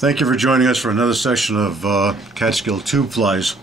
Thank you for joining us for another session of uh, Catskill tube flies.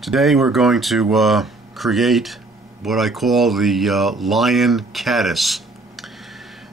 Today we're going to uh, create what I call the uh, lion caddis.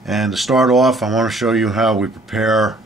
And to start off I want to show you how we prepare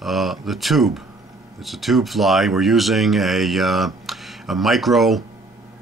uh, the tube. It's a tube fly. We're using a, uh, a micro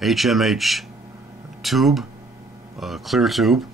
HMH tube, clear tube.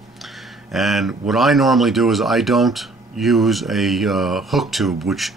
And what I normally do is I don't use a uh, hook tube which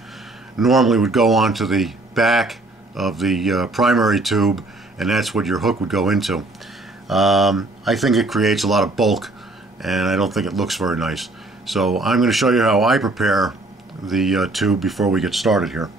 normally would go onto the back of the uh, primary tube and that's what your hook would go into. Um, I think it creates a lot of bulk and I don't think it looks very nice. So I'm going to show you how I prepare the uh, tube before we get started here.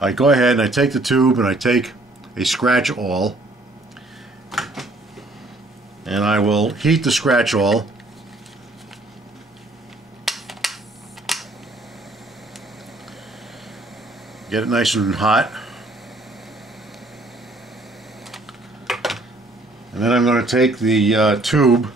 I go ahead and I take the tube and I take a scratch awl and I will heat the scratch awl Get it nice and hot. And then I'm going to take the uh, tube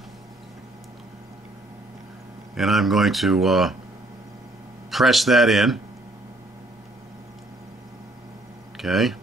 and I'm going to uh, press that in. Okay.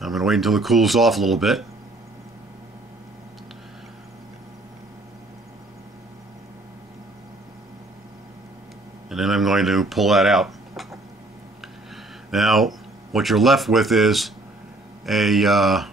I'm going to wait until it cools off a little bit. And then I'm going to pull that out. Now what you're left with is a uh,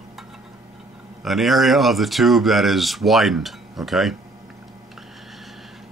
an area of the tube that is widened okay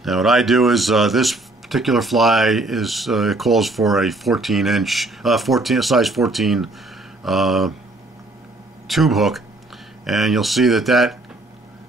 now what I do is uh, this particular fly is uh, calls for a 14 inch uh, 14 size 14 uh, tube hook and you'll see that that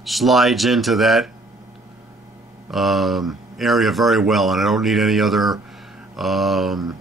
slides into that um, area very well and I don't need any other um,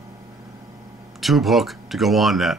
tube hook to go on that.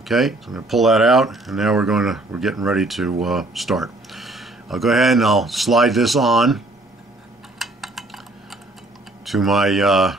Okay so I'm going to pull that out and now we're going to we're getting ready to uh, start. I'll go ahead and I'll slide this on to my uh,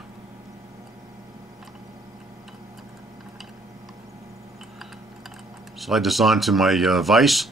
slide this on to my uh, vise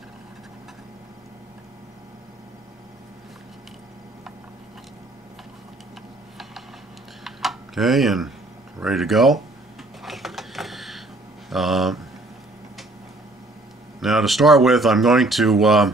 Okay, and ready to go. Uh, now to start with, I'm going to uh,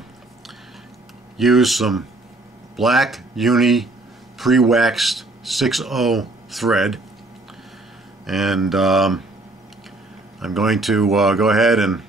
use some black uni pre-waxed 6.0 thread and um, I'm going to uh, go ahead and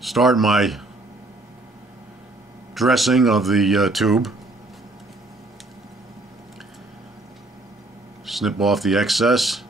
start my dressing of the uh, tube snip off the excess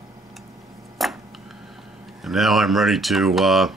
and now I'm ready to uh,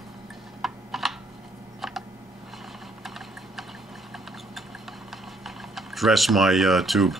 dress my uh, tube.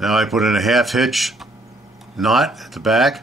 Now I put in a half hitch knot at the back.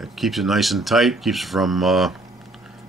It keeps it nice and tight, keeps it from uh,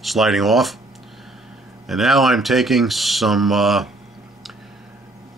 sliding off. And now I'm taking some uh,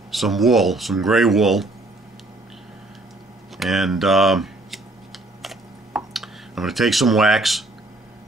some wool, some gray wool, and um, I'm going to take some wax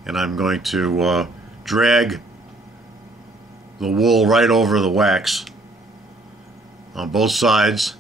and I'm going to uh, drag the wool right over the wax on both sides.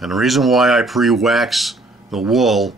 And the reason why I pre-wax the wool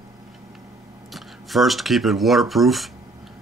First, keep it waterproof,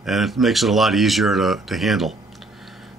and it makes it a lot easier to, to handle.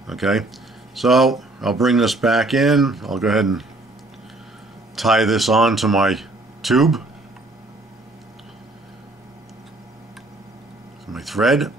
Okay, so I'll bring this back in. I'll go ahead and tie this on to my tube. My thread.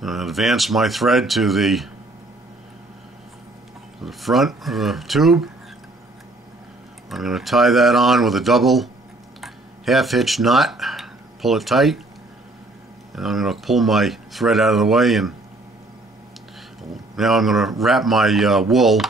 advance my thread to the, to the front of the tube. I'm going to tie that on with a double half hitch knot, pull it tight, and I'm going to pull my thread out of the way and now I'm going to wrap my uh, wool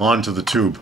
onto the tube.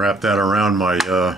Wrap that around my uh,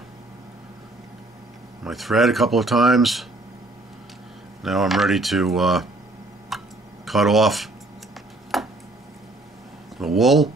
my thread a couple of times. Now I'm ready to uh, cut off the wool.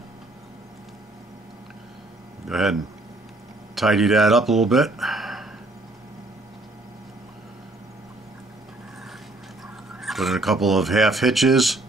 Go ahead and tidy that up a little bit. Put in a couple of half hitches.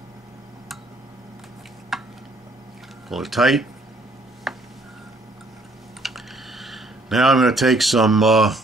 Pull it tight. Now I'm going to take some uh,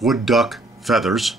wood duck feathers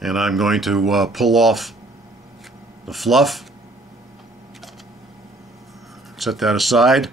and I'm going to uh, pull off the fluff. Set that aside.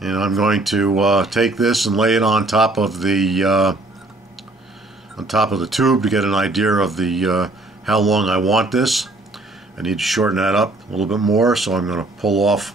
And I'm going to uh, take this and lay it on top of the uh, on top of the tube to get an idea of the uh, how long I want this. I need to shorten that up a little bit more, so I'm going to pull off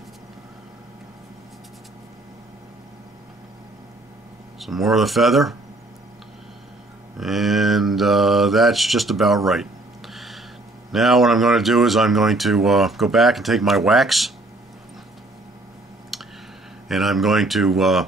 some more of the feather. And uh, that's just about right. Now what I'm going to do is I'm going to uh, go back and take my wax and I'm going to uh,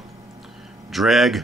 drag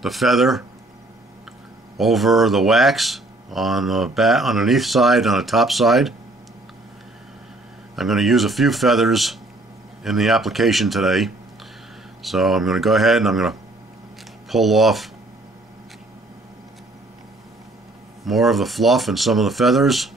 the feather over the wax on the bat on back, underneath side on the top side. I'm going to use a few feathers in the application today. So I'm going to go ahead and I'm going to pull off more of the fluff and some of the feathers.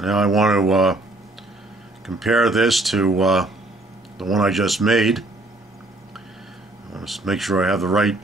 Now I want to uh, compare this to uh, the one I just made. I want to make sure I have the right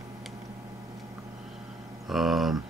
um,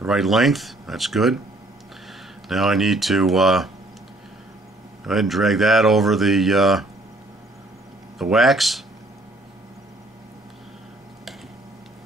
the right length. That's good. Now I need to uh, go ahead and drag that over the uh, the wax.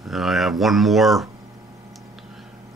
Now I have one more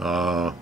uh,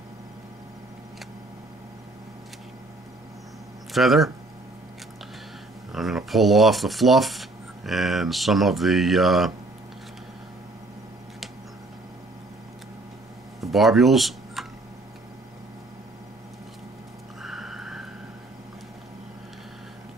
feather. I'm going to pull off the fluff and some of the uh, the barbules.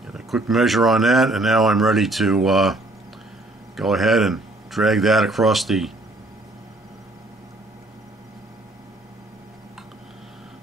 Get a quick measure on that and now I'm ready to uh, go ahead and drag that across the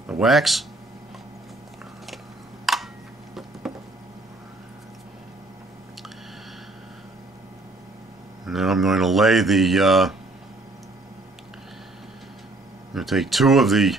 the wax. And then I'm going to lay the, uh, I'm going to take two of the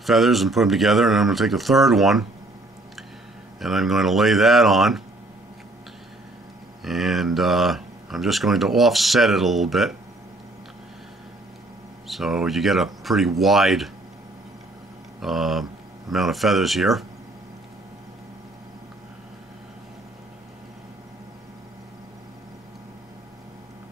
feathers and put them together and I'm going to take the third one and I'm going to lay that on. And uh, I'm just going to offset it a little bit. So you get a pretty wide uh, amount of feathers here.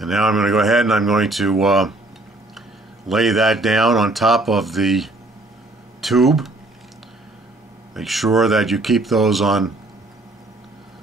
And now I'm going to go ahead and I'm going to uh, lay that down on top of the tube. Make sure that you keep those on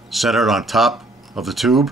centered on top of the tube.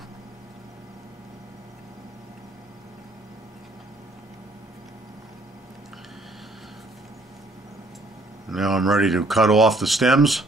Now I'm ready to cut off the stems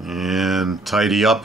and tidy up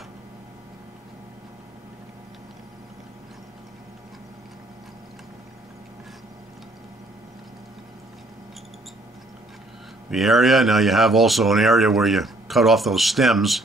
the area. Now you have also an area where you cut off those stems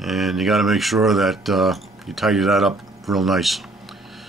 and you got to make sure that uh, you tidy that up real nice.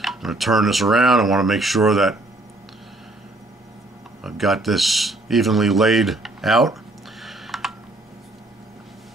I'm going to turn this around. I want to make sure that I've got this evenly laid out.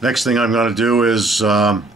Next thing I'm going to do is um,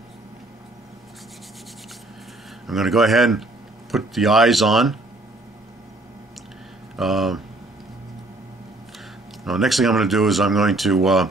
I'm going to go ahead and put the eyes on. Uh, now, next thing I'm going to do is I'm going to uh,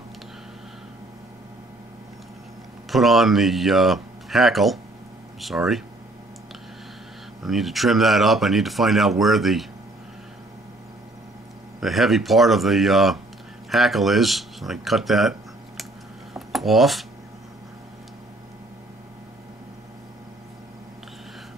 put on the uh, hackle. Sorry. I need to trim that up. I need to find out where the the heavy part of the uh, hackle is. So I cut that off.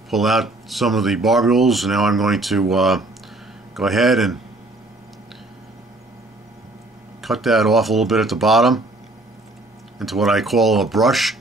Pull out some of the barbules. Now I'm going to uh, go ahead and cut that off a little bit at the bottom into what I call a brush.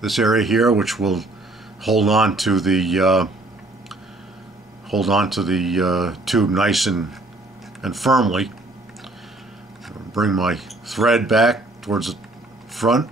This area here which will hold on to the uh, hold on to the uh, tube nice and and firmly. Bring my thread back towards the front.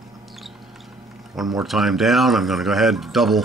One more time down. I'm going to go ahead double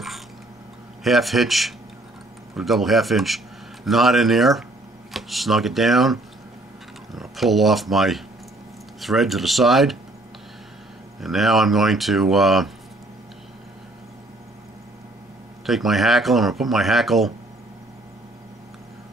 half hitch put a double half hitch knot in there snug it down pull off my thread to the side and now I'm going to uh, take my hackle, I'm going to put my hackle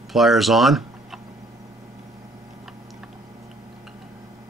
pliers on.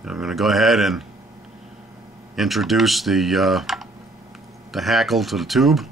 And I'm going to go ahead and introduce the, uh, the hackle to the tube.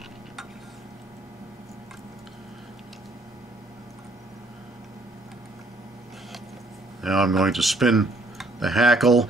Now I'm going to spin the hackle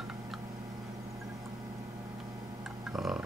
uh,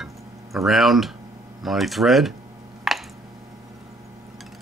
around my thread.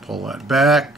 Pull that back.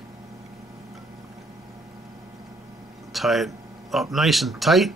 Tie it up nice and tight.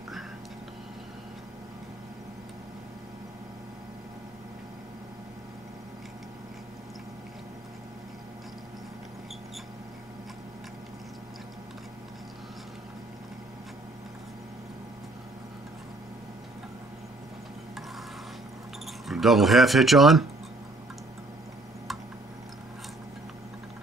Double half hitch on.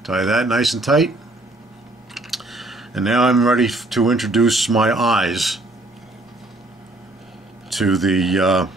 Tie that nice and tight. And now I'm ready to introduce my eyes to the uh,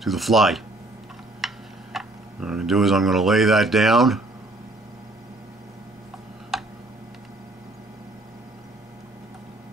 to the fly. What I'm going to do is I'm going to lay that down.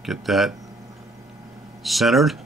Get that centered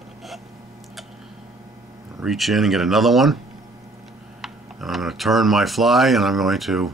reach in and get another one. And I'm going to turn my fly and I'm going to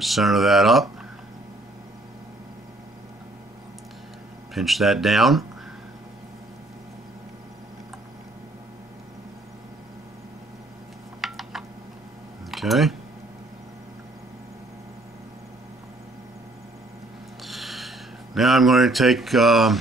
center that up. Pinch that down. Okay. Now I'm going to take um,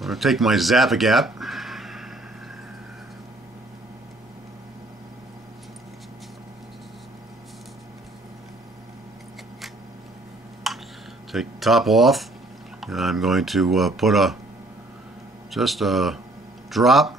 I'm going to take my Zap-A-Gap take top off and I'm going to uh, put a just a drop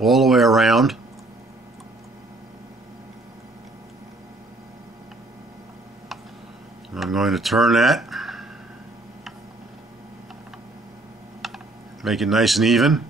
all the way around. I'm going to turn that Make it nice and even.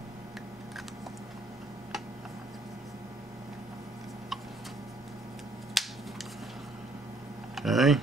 Okay.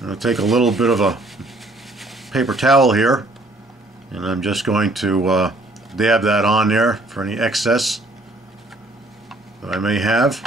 I'm going to take a little bit of a paper towel here and I'm just going to uh, dab that on there for any excess that I may have.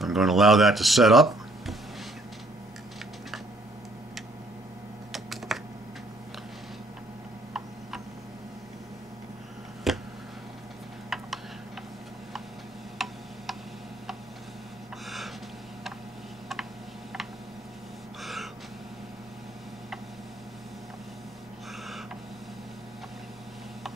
I'm going to allow that to set up.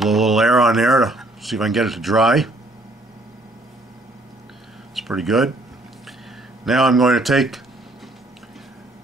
Blow a little air on there to see if I can get it to dry. It's pretty good. Now I'm going to take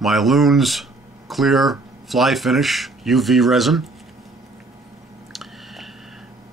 my Loons Clear Fly Finish UV resin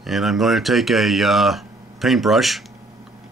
and I'm going to take a uh, paintbrush,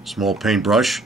small paintbrush,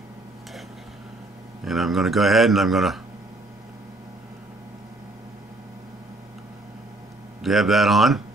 and I'm going to go ahead and I'm going to dab that on.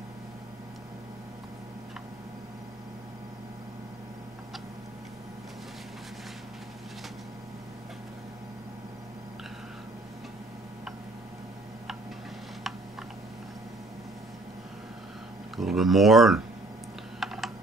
Little bit more and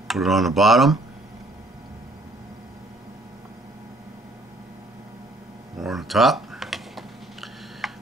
put it on the bottom. More on the top.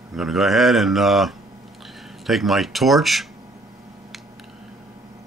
I'm going to go ahead and uh, take my torch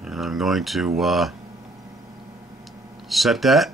and I'm going to uh, set that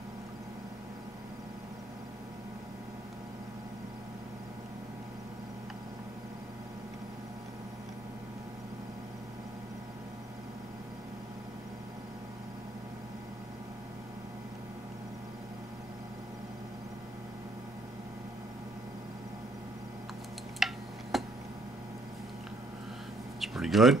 It's pretty good.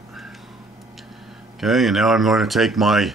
Okay, and now I'm going to take my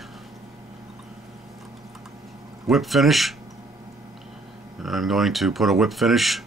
whip finish and I'm going to put a whip finish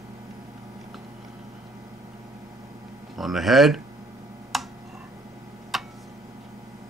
on the head.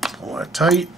Pull that tight.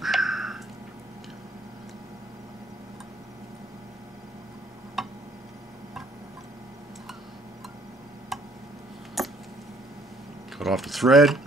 Cut off the thread.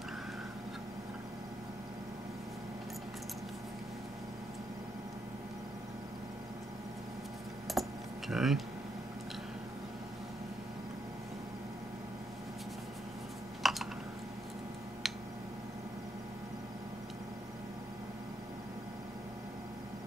Okay.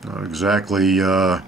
Not exactly uh,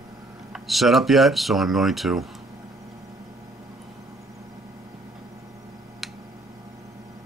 set up yet, so I'm going to.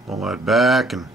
Pull that back and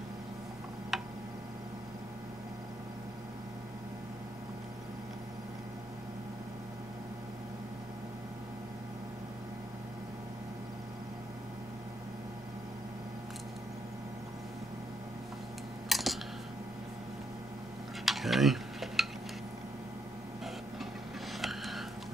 Okay.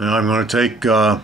Now I'm going to take uh,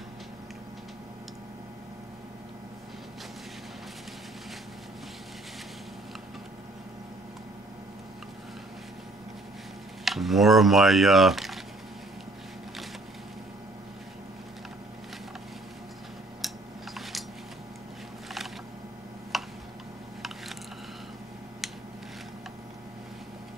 more of my uh,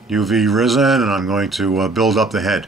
UV resin and I'm going to uh, build up the head.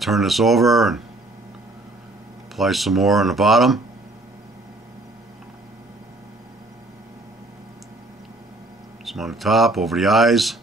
Turn this over and apply some more on the bottom. Some on the top, over the eyes.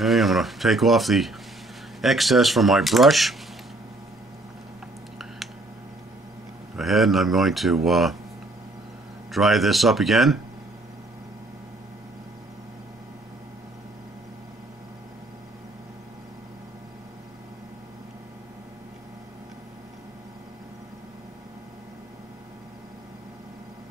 Okay, I'm going to take off the excess from my brush. Go ahead and I'm going to uh, dry this up again.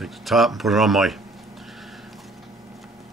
Take the top and put it on my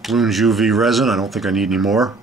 Loons UV resin. I don't think I need any more.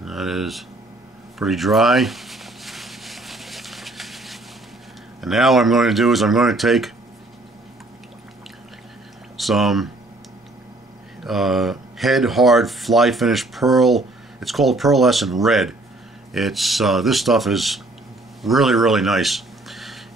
That is pretty dry. And now what I'm going to do is I'm going to take some uh, head hard fly finish pearl. It's called Pearlescent Red. It's uh, this stuff is really really nice.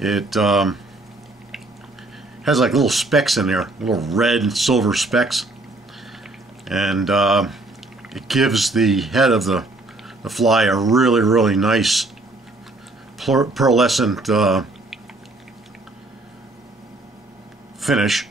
It um, has like little specks in there, little red and silver specks, and uh, it gives the head of the the fly a really, really nice pearlescent uh, finish.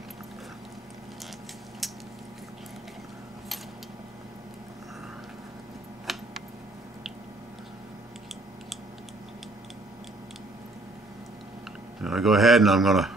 I go ahead and I'm going to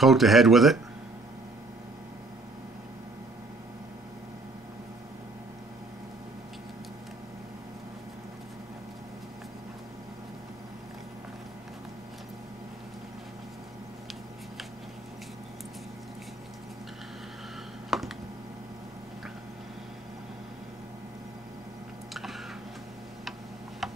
coat the head with it.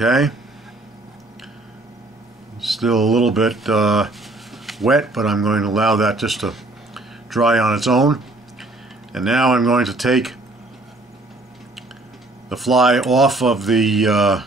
Okay. Still a little bit uh, wet, but I'm going to allow that just to dry on its own. And now I'm going to take the fly off of the uh,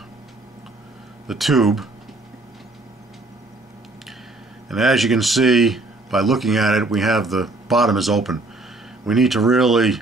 the tube. And as you can see by looking at it, we have the bottom is open. We need to really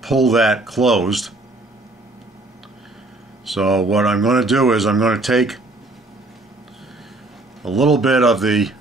pull that closed. So what I'm going to do is I'm going to take a little bit of the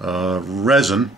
uh, resin.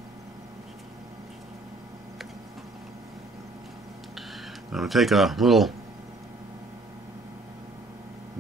I'm going to take a little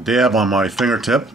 dab on my fingertip.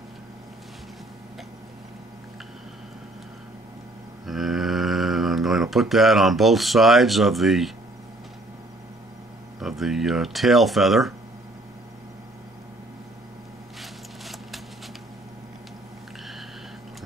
And I'm going to put that on both sides of the of the uh, tail feather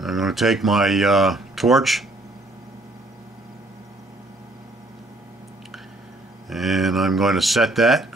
I'm going to take my uh, torch. And I'm going to set that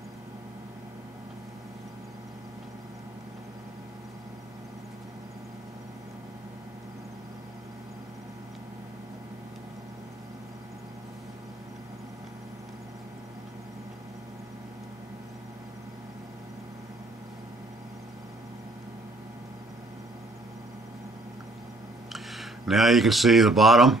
Now you can see the bottom.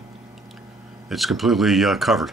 It's completely uh, covered.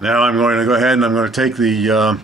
Now I'm going to go ahead and I'm going to take the uh, I'm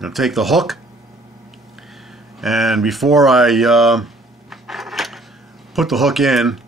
going to take the hook and before I uh, put the hook in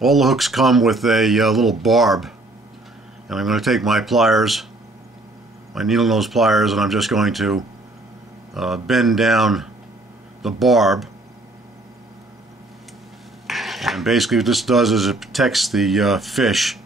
all the hooks come with a uh, little barb and I'm going to take my pliers my needle nose pliers and I'm just going to uh, bend down the barb. And basically what this does is it protects the uh, fish.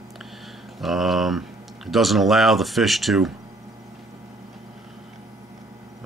Um, it doesn't allow the fish to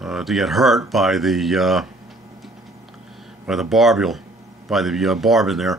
uh, to get hurt by the uh, by the barb by the uh, barb in there.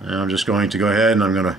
And I'm just going to go ahead and I'm going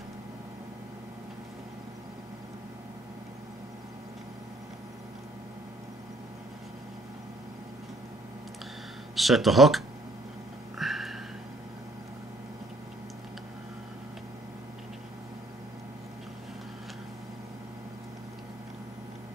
set the hook.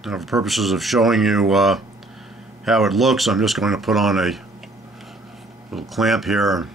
Now for purposes of showing you uh, how it looks I'm just going to put on a little clamp here.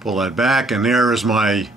Pull that back and there is my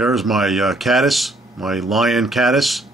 There's my uh, caddis, my lion caddis.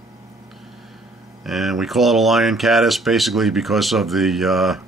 And we call it a lion caddis basically because of the uh,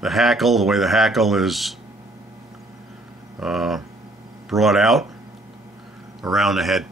the hackle, the way the hackle is uh, brought out around the head.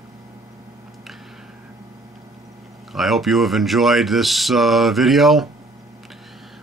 I hope you have enjoyed this uh, video.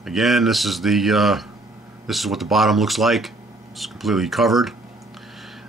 Again, this is the uh, this is what the bottom looks like. It's completely covered.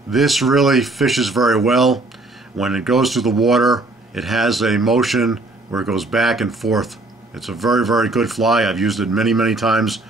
This really fishes very well. When it goes through the water, it has a motion where it goes back and forth. It's a very, very good fly. I've used it many, many times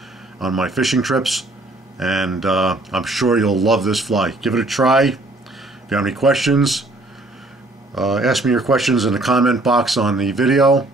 on my fishing trips, and uh, I'm sure you'll love this fly. Give it a try. If you have any questions, uh, ask me your questions in the comment box on the video.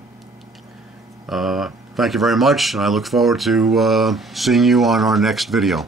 Uh, thank you very much, and I look forward to uh, seeing you on our next video.